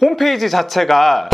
홈페이지 자체가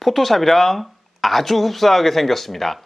포토샵이랑 아주 흡사하게 생겼습니다.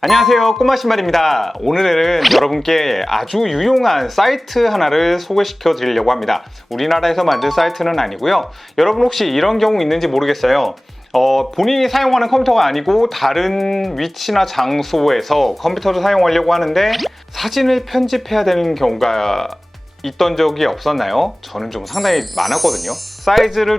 안녕하세요. 꼬마 신발입니다. 오늘은 여러분께 아주 유용한 사이트 하나를 소개시켜 드리려고 합니다. 우리나라에서 만든 사이트는 아니고요. 여러분 혹시 이런 경우 있는지 모르겠어요 어, 본인이 사용하는 컴퓨터가 아니고 다른 위치나 장소에서 컴퓨터를 사용하려고 하는데 사진을 편집해야 되는 경우가 있던 적이 없었나요? 저는 좀 상당히 많았거든요. 사이즈를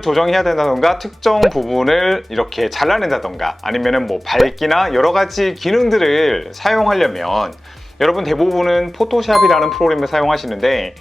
조정해야 된다던가 특정 부분을 이렇게 잘라낸다던가 아니면은 뭐 밝기나 여러 가지 기능들을 사용하려면 여러분 대부분은 포토샵이라는 프로그램을 사용하시는데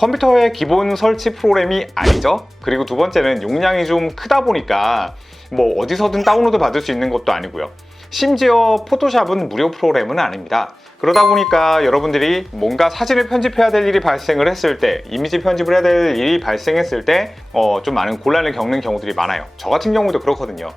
컴퓨터의 기본 설치 프로그램이 아니죠. 그리고 두 번째는 용량이 좀 크다 보니까 뭐 어디서든 다운로드 받을 수 있는 것도 아니고요. 심지어 포토샵은 무료 프로그램은 아닙니다. 그러다 보니까 여러분들이 뭔가 사진을 편집해야 될 일이 발생을 했을 때, 이미지 편집을 해야 될 일이 발생했을 때, 어, 좀 많은 곤란을 겪는 경우들이 많아요. 저 같은 경우도 그렇거든요.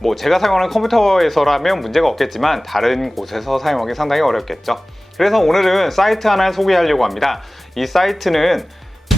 뭐 제가 사용하는 컴퓨터에서라면 문제가 없겠지만 다른 곳에서 사용하기 상당히 어렵겠죠. 그래서 오늘은 사이트 하나 소개하려고 합니다. 이 사이트는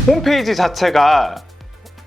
홈페이지 자체가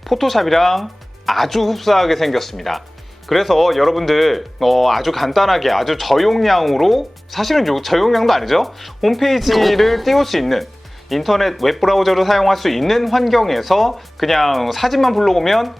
포토샵이랑 아주 흡사하게 생겼습니다. 그래서 여러분들 어, 아주 간단하게 아주 저용량으로 사실은 요 저용량도 아니죠? 홈페이지를 띄울 수 있는 인터넷 웹브라우저를 사용할 수 있는 환경에서 그냥 사진만 불러오면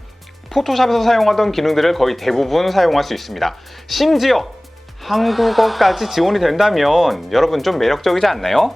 포토샵에서 사용하던 기능들을 거의 대부분 사용할 수 있습니다. 심지어 한국어까지 지원이 된다면 여러분 좀 매력적이지 않나요?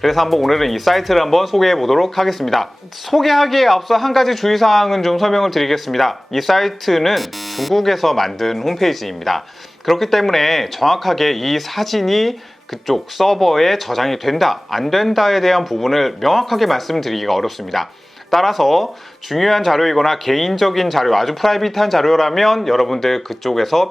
그래서 한번 오늘은 이 사이트를 한번 소개해 보도록 하겠습니다. 소개하기에 앞서 한 가지 주의사항은 좀 설명을 드리겠습니다. 이 사이트는 중국에서 만든 홈페이지입니다. 그렇기 때문에 정확하게 이 사진이 그쪽 서버에 저장이 된다, 안 된다에 대한 부분을 명확하게 말씀드리기가 어렵습니다. 따라서 중요한 자료이거나 개인적인 자료, 아주 프라이빗한 자료라면 여러분들 그쪽에서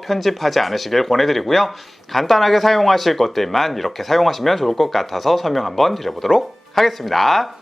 편집하지 않으시길 권해드리고요. 간단하게 사용하실 것들만 이렇게 사용하시면 좋을 것 같아서 설명 한번 드려보도록 하겠습니다.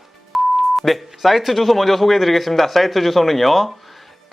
네, 사이트 주소 먼저 소개해드리겠습니다. 사이트 주소는요.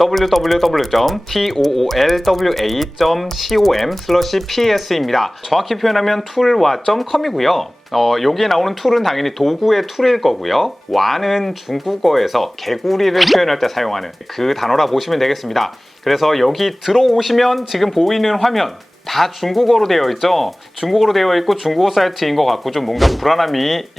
www.toolwa.com/ps입니다. 정확히 표현하면 toolwa.com이고요. 어, 여기에 나오는 툴은 당연히 도구의 툴일 거고요. 와는 중국어에서 개구리를 표현할 때 사용하는 그 단어라 보시면 되겠습니다. 그래서 여기 들어오시면 지금 보이는 화면 다 중국어로 되어 있죠. 중국어로 되어 있고 중국어 사이트인 것 같고 좀 뭔가 불안함이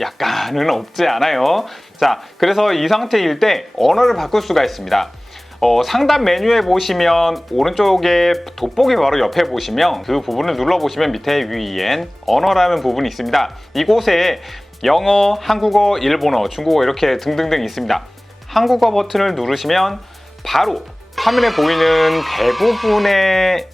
약간은 없지 않아요. 자, 그래서 이 상태일 때 언어를 바꿀 수가 있습니다. 어, 상단 메뉴에 보시면 오른쪽에 돋보기 바로 옆에 보시면 그 부분을 눌러보시면 밑에 위엔 언어라는 부분이 있습니다. 이곳에 영어, 한국어, 일본어, 중국어 이렇게 등등등 있습니다. 한국어 버튼을 누르시면 바로 화면에 보이는 대부분의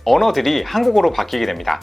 언어들이 한국어로 바뀌게 됩니다.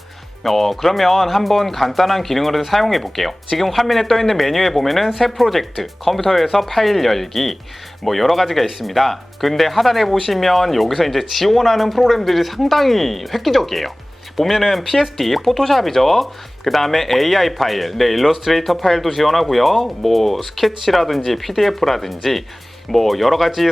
어, 그러면 한번 간단한 기능을 사용해 볼게요. 지금 화면에 떠 있는 메뉴에 보면은 새 프로젝트, 컴퓨터에서 파일 열기, 뭐 여러 가지가 있습니다. 근데 하단에 보시면 여기서 이제 지원하는 프로그램들이 상당히 획기적이에요. 보면은 PSD, 포토샵이죠. 그 다음에 AI 파일, 네, 일러스트레이터 파일도 지원하고요. 뭐 스케치라든지 PDF라든지 뭐 여러 가지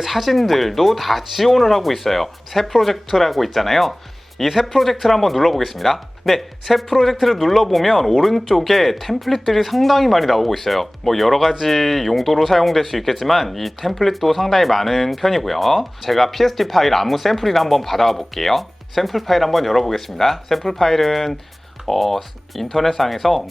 사진들도 다 지원을 하고 있어요. 새 프로젝트라고 있잖아요. 이 새 프로젝트를 한번 눌러보겠습니다. 네, 새 프로젝트를 눌러보면 오른쪽에 템플릿들이 상당히 많이 나오고 있어요. 뭐 여러 가지 용도로 사용될 수 있겠지만 이 템플릿도 상당히 많은 편이고요. 제가 PSD 파일 아무 샘플이나 한번 받아와 볼게요. 샘플 파일 한번 열어보겠습니다. 샘플 파일은 어, 인터넷상에서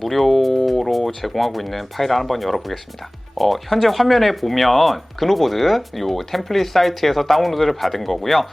무료로 제공하고 있는 파일을 한번 열어보겠습니다. 어, 현재 화면에 보면 그누보드 요 템플릿 사이트에서 다운로드를 받은 거고요.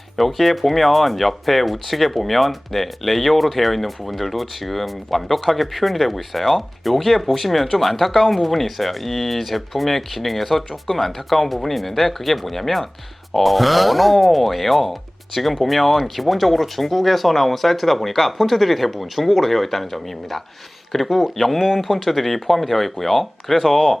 여기에 보면 옆에 우측에 보면 네, 레이어로 되어 있는 부분들도 지금 완벽하게 표현이 되고 있어요. 여기에 보시면 좀 안타까운 부분이 있어요. 이 제품의 기능에서 조금 안타까운 부분이 있는데 그게 뭐냐면 어, 언어예요. 지금 보면 기본적으로 중국에서 나온 사이트다 보니까 폰트들이 대부분 중국어로 되어 있다는 점입니다. 그리고 영문 폰트들이 포함이 되어 있고요. 그래서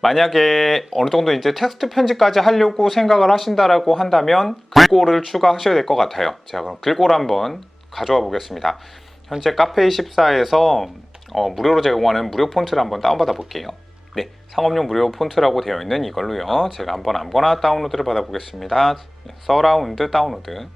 만약에 어느 정도 이제 텍스트 편집까지 하려고 생각을 하신다라고 한다면 글꼴을 추가하셔야 될 것 같아요. 제가 그럼 글꼴 한번 가져와 보겠습니다. 현재 카페24에서 어, 무료로 제공하는 무료 폰트를 한번 다운받아 볼게요. 네, 상업용 무료 폰트라고 되어 있는 이걸로요. 제가 한번 아무거나 다운로드를 받아보겠습니다. 서라운드 다운로드.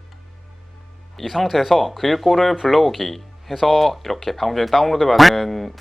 이 상태에서 글꼴을 불러오기 해서 이렇게 방금 전에 다운로드 받은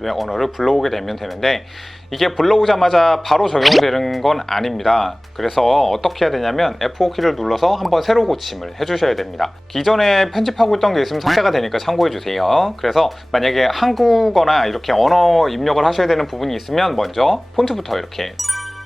언어를 불러오게 되면 되는데 이게 불러오자마자 바로 적용되는 건 아닙니다. 그래서 어떻게 해야 되냐면 F5 키를 눌러서 한번 새로 고침을 해주셔야 됩니다. 기존에 편집하고 있던 게 있으면 삭제가 되니까 참고해 주세요. 그래서 만약에 한국어나 이렇게 언어 입력을 하셔야 되는 부분이 있으면 먼저 폰트부터 이렇게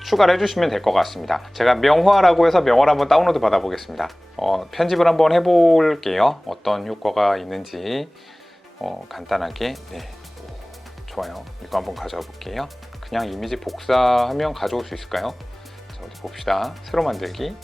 추가를 해주시면 될 것 같습니다. 제가 명화라고 해서 명화를 한번 다운로드 받아보겠습니다. 어, 편집을 한번 해볼게요. 어떤 효과가 있는지 어, 간단하게 네. 오, 좋아요. 이거 한번 가져와 볼게요. 그냥 이미지 복사하면 가져올 수 있을까요? 자, 어디 봅시다. 새로 만들기.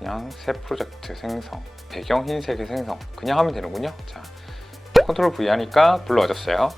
그냥 새 프로젝트 생성. 배경 흰색의 생성. 그냥 하면 되는군요. 자, 컨트롤 V 하니까 불러와졌어요.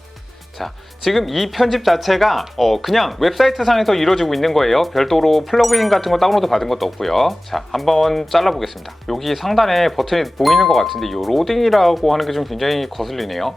자, 지금 이 편집 자체가 어, 그냥 웹사이트 상에서 이루어지고 있는 거예요. 별도로 플러그인 같은 거 다운로드 받은 것도 없고요. 자, 한번 잘라보겠습니다. 여기 상단에 버튼이 보이는 것 같은데 이 로딩이라고 하는 게 좀 굉장히 거슬리네요.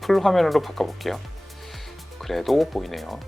풀 화면으로 바꿔볼게요. 그래도 보이네요.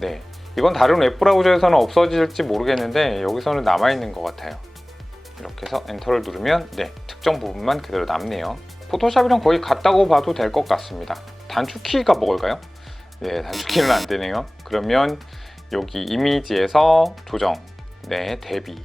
네, 이건 다른 웹 브라우저에서는 없어질지 모르겠는데 여기서는 남아있는 것 같아요. 이렇게 해서 엔터를 누르면 네, 특정 부분만 그대로 남네요. 포토샵이랑 거의 같다고 봐도 될 것 같습니다. 단축키가 뭘까요? 네, 단축키는 안 되네요. 그러면 여기 이미지에서 조정, 네, 대비,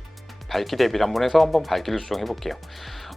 밝기 대비를 한번 해서 한번 밝기를 조정해 볼게요.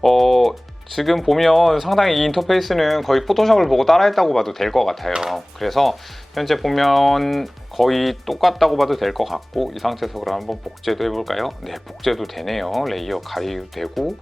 어, 지금 보면 상당히 이 인터페이스는 거의 포토샵을 보고 따라했다고 봐도 될 것 같아요. 그래서 현재 보면 거의 똑같다고 봐도 될 것 같고 이 상태에서 그럼 한번 복제도 해볼까요? 네, 복제도 되네요. 레이어 가리도 되고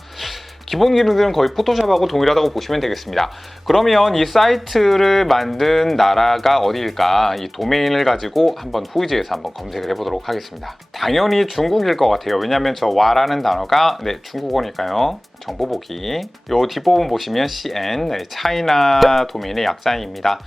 기본 기능들은 거의 포토샵하고 동일하다고 보시면 되겠습니다. 그러면 이 사이트를 만든 나라가 어디일까? 이 도메인을 가지고 한번 후이지에서 한번 검색을 해보도록 하겠습니다. 당연히 중국일 것 같아요. 왜냐하면 저 와라는 단어가 네 중국어니까요. 정보 보기. 요 뒷부분 보시면 CN, 네, 차이나 도메인의 약자입니다.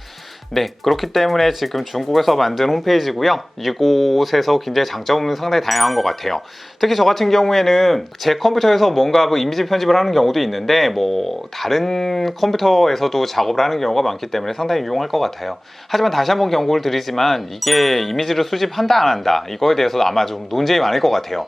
네, 그렇기 때문에 지금 중국에서 만든 홈페이지고요. 이곳에서 굉장히 장점은 상당히 다양한 것 같아요. 특히 저 같은 경우에는 제 컴퓨터에서 뭔가 뭐 이미지 편집을 하는 경우도 있는데 뭐 다른 컴퓨터에서도 작업을 하는 경우가 많기 때문에 상당히 유용할 것 같아요. 하지만 다시 한번 경고를 드리지만 이게 이미지를 수집한다 안 한다 이거에 대해서 아마 좀 논쟁이 많을 것 같아요.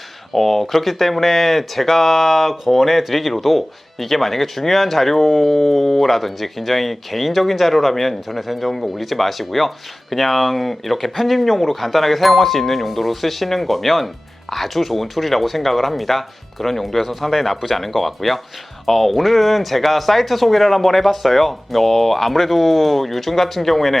어, 그렇기 때문에 제가 권해드리기로도 이게 만약에 중요한 자료라든지 굉장히 개인적인 자료라면 인터넷에 좀 올리지 마시고요. 그냥 이렇게 편집용으로 간단하게 사용할 수 있는 용도로 쓰시는 거면 아주 좋은 툴이라고 생각을 합니다. 그런 용도에서 상당히 나쁘지 않은 것 같고요. 어, 오늘은 제가 사이트 소개를 한번 해봤어요. 어, 아무래도 요즘 같은 경우에는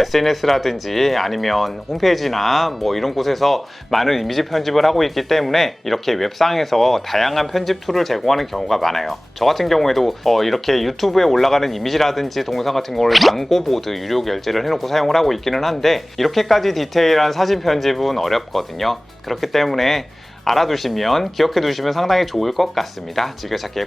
SNS라든지 아니면 홈페이지나 뭐 이런 곳에서 많은 이미지 편집을 하고 있기 때문에 이렇게 웹상에서 다양한 편집 툴을 제공하는 경우가 많아요. 저 같은 경우에도 어, 이렇게 유튜브에 올라가는 이미지라든지 동영상 같은 거를 망고보드 유료 결제를 해놓고 사용을 하고 있기는 한데 이렇게까지 디테일한 사진 편집은 어렵거든요. 그렇기 때문에 알아두시면 기억해 두시면 상당히 좋을 것 같습니다. 즐겨찾기에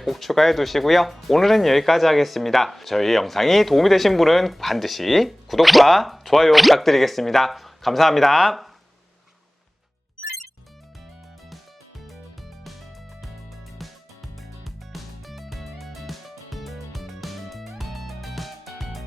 꼭 추가해 두시고요. 오늘은 여기까지 하겠습니다. 저희 영상이 도움이 되신 분은 반드시 구독과 좋아요 부탁드리겠습니다. 감사합니다.